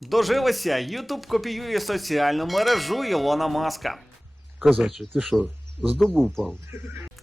Дожилися, Ютуб копіює соціальну мережу Ілона Маска. Козаче, ти що, з дубу впав?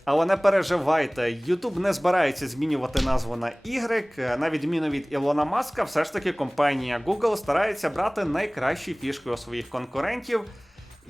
Але не переживайте, YouTube не збирається змінювати назву на Y. На відміну від Ілона Маска, все ж таки компанія Google старається брати найкращі фішки у своїх конкурентів.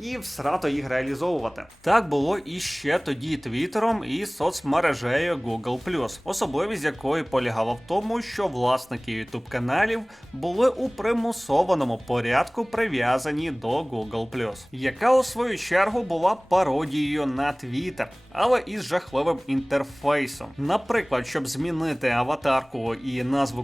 І всрато їх реалізовувати. Так було і ще тоді Твіттером і соцмережею Google+, особливість якої полягала в тому, що власники YouTube каналів були у примусованому порядку прив'язані до Google+, яка у свою чергу була пародією на Twitter, але із жахливим інтерфейсом. Наприклад, щоб змінити аватарку і назву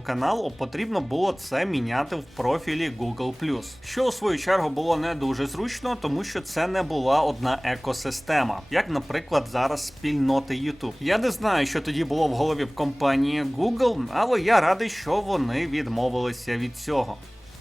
каналу, потрібно було це міняти в профілі Google+, що у свою чергу було не дуже зручно, тому що це не була одна екосистема, як, наприклад, зараз спільноти YouTube. Я не знаю, що тоді було в голові в компанії Google, але я радий, що вони відмовилися від цього.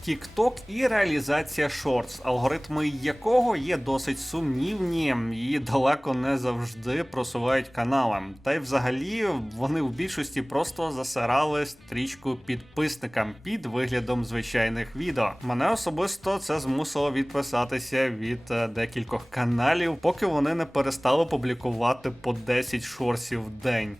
TikTok і реалізація Shorts, алгоритми якого є досить сумнівні і далеко не завжди просувають канали. Та й взагалі вони в більшості просто засирали стрічку підписникам під виглядом звичайних відео. Мене особисто це змусило відписатися від е, декількох каналів, поки вони не перестали публікувати по 10 шорсів в день.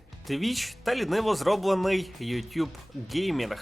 Twitch та ліниво зроблений YouTube Gaming.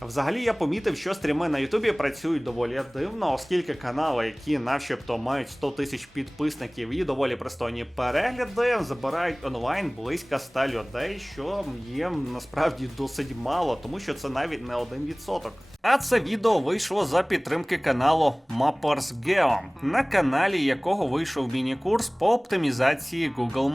Взагалі я помітив, що стріми на Ютубі працюють доволі дивно, оскільки канали, які начебто мають 100 тисяч підписників і доволі пристойні перегляди, забирають онлайн близько 100 людей, що є насправді досить мало, тому що це навіть не 1%. А це відео вийшло за підтримки каналу Mappers Geo, на каналі якого вийшов міні-курс по оптимізації Google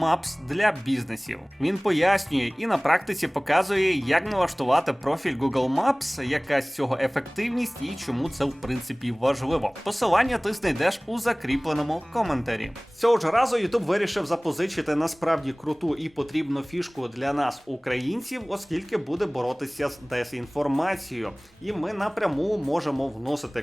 Maps для бізнесів. Він пояснює і на практиці показує, як налаштувати профіль Google Maps, яка з цього ефективність і чому це в принципі важливо. Посилання ти знайдеш у закріпленому коментарі. Цього ж разу YouTube вирішив запозичити насправді круту і потрібну фішку для нас, українців, оскільки буде боротися з дезінформацією. І ми напряму можемо вносити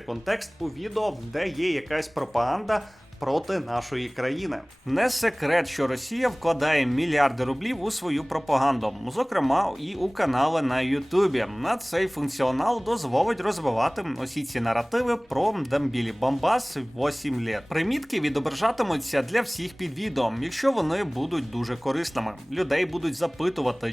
контекст у відео, де є якась пропаганда. Проти нашої країни не секрет, що Росія вкладає мільярди рублів у свою пропаганду, зокрема і у канали на Ютубі. На цей функціонал дозволить розвивати усі ці наративи про Дамбілі Бамбас 8 літ. Примітки відображатимуться для всіх під відео, якщо вони будуть дуже корисними. Людей будуть запитувати,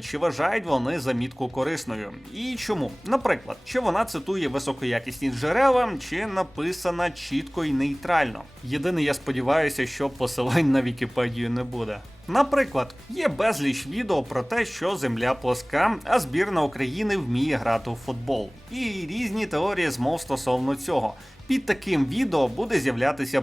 чи вважають вони замітку корисною, і чому. Наприклад, чи вона цитує високоякісні джерела, чи написана чітко і нейтрально. Єдине, я сподіваюся, що посилань на Вікіпедію не буде. Наприклад, є безліч відео про те, що земля плоска, а збірна України вміє грати у футбол. І різні теорії змов стосовно цього. Під таким відео буде з'являтися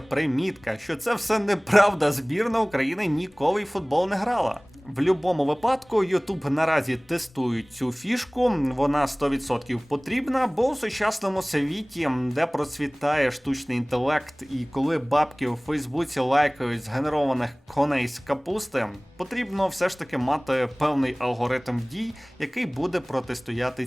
примітка, що це все неправда. Збірна України ніколи в футбол не грала. В будь-якому випадку YouTube наразі тестують цю фішку, вона 100% потрібна, бо у сучасному світі, де процвітає штучний інтелект, і коли бабки у Фейсбуці лайкають згенерованих коней з капусти, потрібно все ж таки мати певний алгоритм дій, який буде протистояти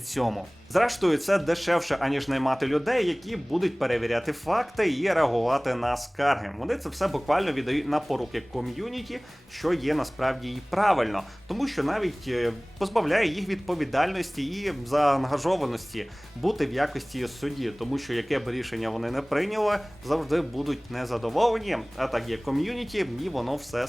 цьому. Зрештою, це дешевше, аніж наймати людей, які будуть перевіряти факти і реагувати на скарги. Вони це все буквально віддають на поруки ком'юніті, що є насправді і правильно, тому що навіть е, позбавляє їх відповідальності і заангажованості бути в якості судді, тому що яке б рішення вони не прийняли, завжди будуть незадоволені. А так є ком'юніті, і воно все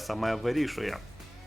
саме вирішує.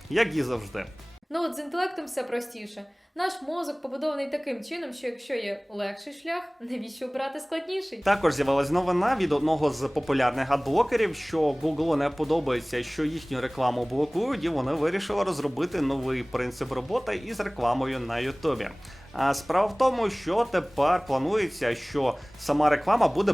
Як і завжди. Ну от з інтелектом все простіше. Наш мозок побудований таким чином, що якщо є легший шлях, навіщо обрати складніший? Також з'явилась новина від одного з популярних адблокерів, що Google не подобається, що їхню рекламу блокують, і вони вирішили розробити новий принцип роботи із рекламою на Ютубі. А справа в тому, що тепер планується, що сама реклама буде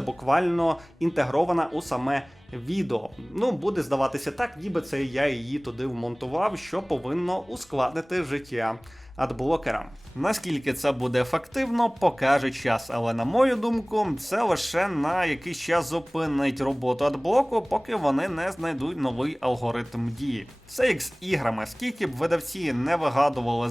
буквально інтегрована у саме відео. Ну, буде здаватися так, ніби це я її туди вмонтував, що повинно ускладнити життя адблокерам. Наскільки це буде ефективно, покаже час. Але на мою думку, це лише на якийсь час зупинить роботу адблоку, поки вони не знайдуть новий алгоритм дії. Це як з іграми, скільки б видавці не вигадували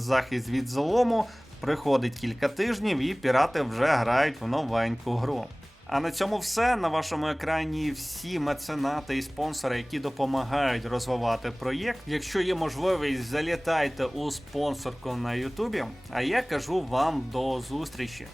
захист від злому, приходить кілька тижнів і пірати вже грають в новеньку гру. А на цьому все. На вашому екрані всі меценати і спонсори, які допомагають розвивати проєкт. Якщо є можливість, залітайте у спонсорку на Ютубі. А я кажу вам до зустрічі.